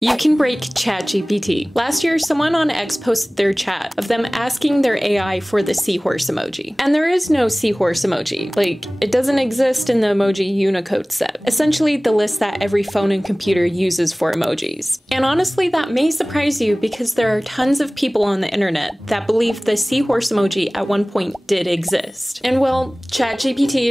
You can break ChatGPT. Last year, someone on X posted their chat of them asking their AI for the seahorse emoji. And there is no seahorse emoji. Like, it doesn't exist in the emoji Unicode set. Essentially, the list that every phone and computer uses for emojis. And honestly, that may surprise you because there are tons of people on the internet that believe the seahorse emoji at one point did exist. And well, ChatGPT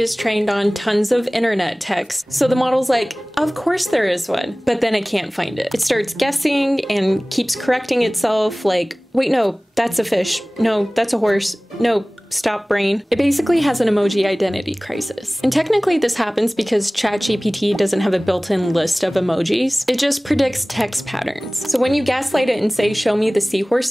is trained on tons of internet text, so the model's like, of course there is one, but then it can't find it. It starts starts guessing and keeps correcting itself like, wait, no, that's a fish. No, that's a horse. No, stop brain. It basically has an emoji identity crisis. And technically this happens because ChatGPT doesn't have a built-in list of emojis. It just predicts text patterns. So when you gaslight it and say, show me the seahorse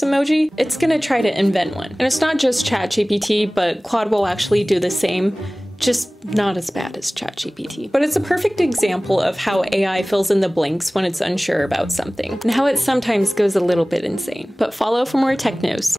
emoji, it's gonna try to invent one. And it's not just ChatGPT, but Claude will actually do the same just not as bad as ChatGPT. But it's a perfect example of how AI fills in the blanks when it's unsure about something, and how it sometimes goes a little bit insane. But follow for more tech news.